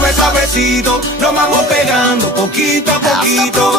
suave, suavecito, lo vamos pegando poquito a poquito.